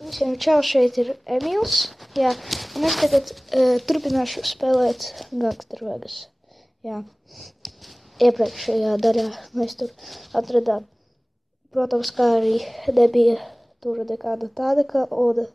Visiem čau, šeit ir Emīls. Jā, un es tagad uh, turpināšu spēlēt Gangster Vegas. Jā, iepriekšējā daļā mēs tur atradām, protams, kā arī nebija tur nekāda tāda, ka, un nu,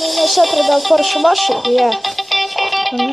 mēs atradām foršu mašīnu, jā. Un,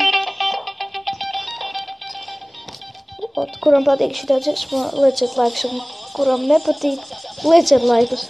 un, kuram patīk šī dziesma, lieciet laikus, un kuram nepatīk, lieciet laikus.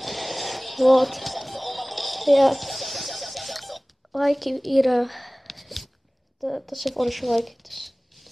Vot. Jā, laiki ir. Tā, tas ir forši laiki. Tas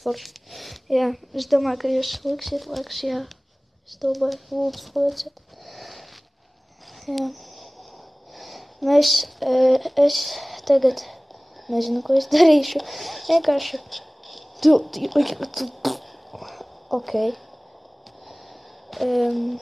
forši. Jā, es domāju, ka jūs liksiet laikus. Jā, es domāju, lūdzu, lieciet. Jā. Mēs, es tagad nezinu, ko es darīšu. Vienkārši. Tu, tu, tu. Ok. Um,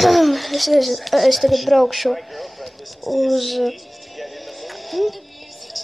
es nezinu, es tagad braukšu uz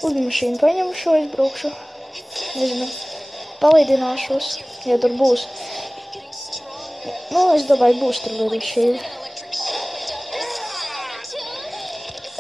lidmašīnu, paņemšu, es braukšu, nezinu, palīdināšos, ja tur būs. Nu, es domāju, būs tur lidmašīna.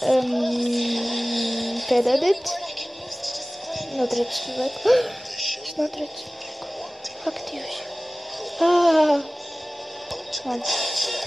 Um, Pēdējais. Notriec cilvēku. Es notriec cilvēku. Aktīvs. Ah! Labi.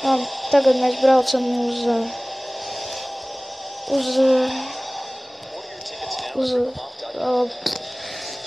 Um, tagad mēs braucam uz, uz, uz, uh,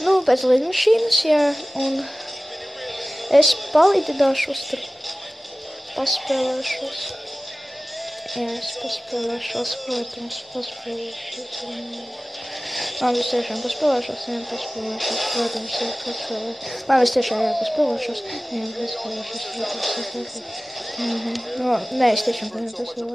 nu, pēc lidmašīnas, jā, un es palīdināšos tur, paspēlēšos. Jā, es paspēlēšos, protams, paspēlēšos. Un... Labi, es tiešām paspēlēšos, jā, paspēlēšos, protams, jā, paspēlēšos. Labi, es tiešām, jā, paspēlēšos, jā, paspēlēšos, protams, jā, paspēlēšos. No, nē, es tiešām paspēlēšu.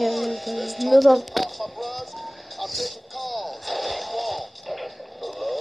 Jā, jā, jā. Nu, labi.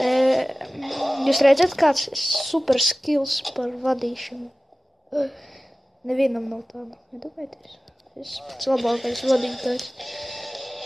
E, jūs redzat, kāds super skills par vadīšanu? Nevienam nav tāda. Nedomājieties. Es pats labākais vadītājs.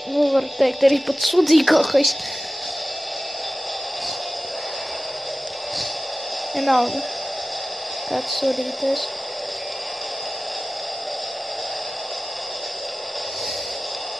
Nu, var teikt, arī pats sudīgākais. Vienalga. Kāds sodītājs.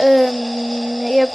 Um, jā,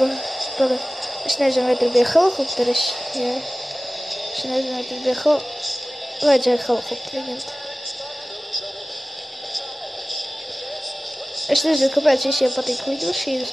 pagad. Es nezinu, vai tur bija helikopteris. Jā. Es nezinu, vai tur bija hel... Vajadzēja helikopteri Es nezinu, kāpēc visiem patīk lidmašīnas.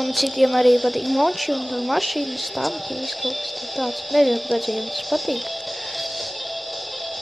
Un citiem arī patīk moči un mašīnas, tanki, viss kaut kas tāds. Nezinu, kāpēc viņiem tas patīk.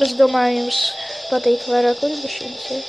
Es domāju, jums patīk vairāk lidmašīnas, jā?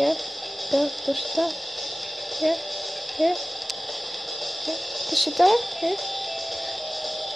Jā? Tā, tas tā. Jā? Jā? Jā? Tas ir tā? Jā?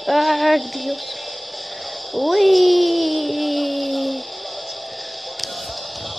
Ak, Dievs. Ui!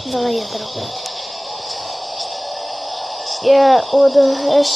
Давай я дорогой. Jā, un es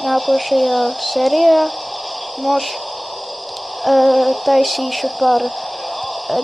nākošajā sērijā moš uh, taisīšu par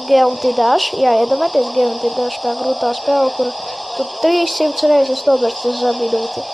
Geunti Dash. Jā, iedomājieties, Geunti Dash tā grūtā spēle, kur tu 300 reizes nobežt uz minūti.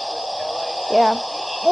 Jā,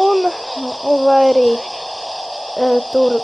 un, un vai arī uh, tur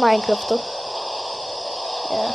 Minecraftu. Jā.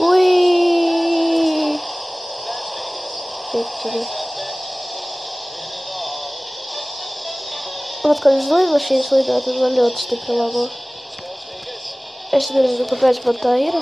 Ui! Victory. Vat, kad es lidmašīnas lidoju, tad man ļoti stipri labo. Es nezinu, kāpēc man tā ir.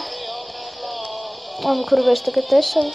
Un kur mēs tagad esam.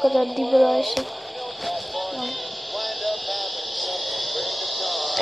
Kādā dibinā esam.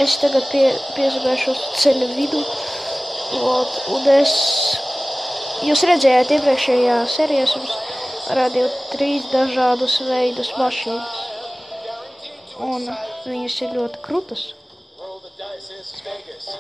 Es tagad pie, piezemēšos ceļa vidu. Ot, un es... Jūs redzējāt iepriekšējā serijā, es jums rādīju trīs dažādus veidus mašīnas. Un viņas ir ļoti krutas.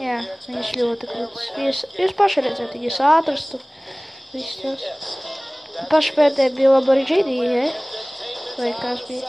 Jā, viņas ļoti krutas. Jūs, jūs paši redzat, viņas ātras tur. Viss tas. Paši pēdējā bija Lamborghini, ja? Vai kas bija?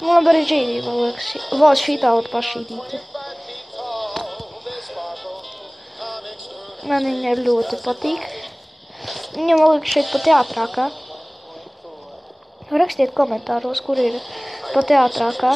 Lamborghini, man liekas. Vēl šī tauta pašīdīta. Man viņa ļoti patīk. Viņa man liekas šeit pat ātrākā. Rakstiet komentāros, kur ir pat ātrākā.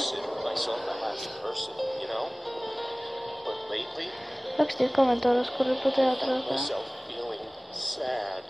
Rakstiet komentāros, kur ir feeling sad.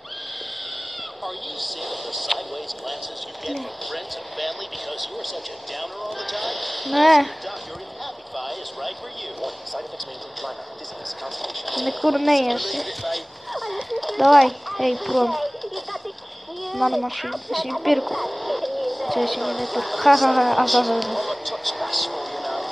Are you sick of the sideways glances you get from friends and family because you are such a downer all the time? Nē, nekur neiesi. Davai, ej prom. надо машину, то есть имперку. То есть не дай только. Ха-ха-ха, ага-ха.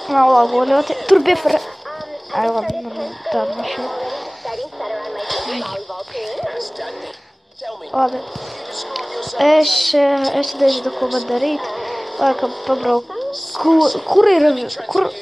Мало волет. Турбифер. Ай, ладно, нормально. Да, машина. Ладно. Эш, эш, даже до кого дарит. Лака, побрал. Куры, кур...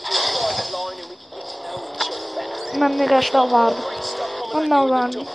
Нам не гашла варда. Он на варде.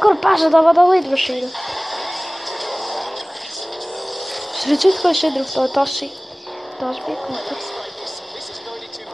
Кур, паша, давай, давай, два шейда. Es, es nezinu, ko kur ir? Es es. Tas bija kaut kas. Like this. This is 92.2.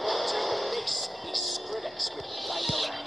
This is Skrillex with Bangarang.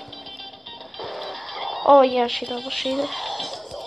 O, jā, šī tā mašīna.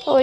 O,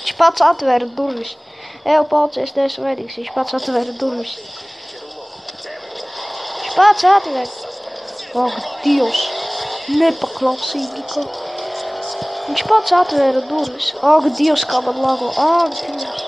viņš pats atvēra durvis. Evo policies neesmu veidīgs, viņš pats atvēra durvis. Viņš pats atvēra. Ak, Dievs, nepaklausīgi, ka... Viņš pats atvēra durvis. Ak, Dievs, kā man lago. Ak, Dievs.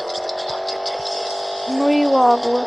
Nu, ielāgo.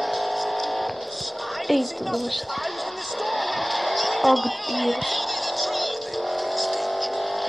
Ej, tu nost. Ak, Dievs.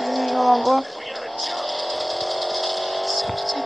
Nu, ielāgo.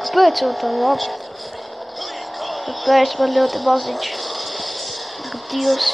Kāpēc jau tā labi? Kāpēc man ļoti maziņš? Ak, Dievs.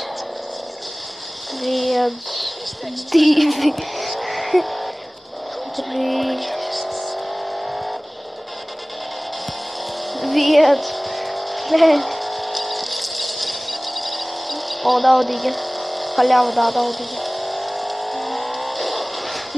Viens, divi, trīs, viens, nē. O, daudīga. Haļaudā daudīga.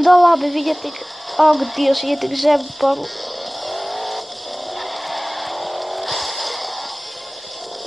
Da labi, viņa tik, ak, Dievs, viņa tik zem par...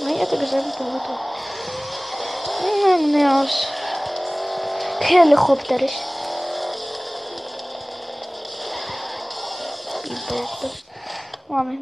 Viņa tik zem par... Nē, neos. Helikopteris. Helikopteris. Labi.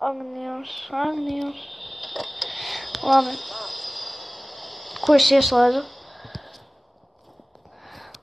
Agnijos, Agnijos. Labi. Ko es ieslēdzu?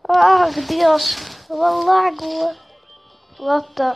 Ak, Dievs, vēl lago. Lata.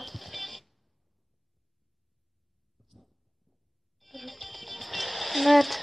Net.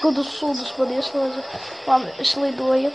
Kādus sūdus man ieslēdza? Labi, es lidoju.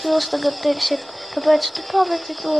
Jūs tagad teiksiet, kāpēc tu pameti to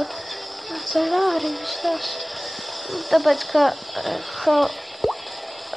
Ferrari visās? Tāpēc, ka eh, hel-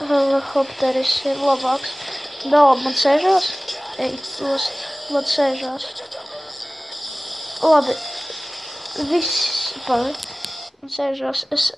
helikopteris ir labāks. Dala man sēžās. Ej, tos man sēžās. Labi. Viss pali. Man sēžās. Es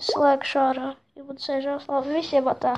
Es slēgšu ārā, ja man sēžās labi. Visiem tā.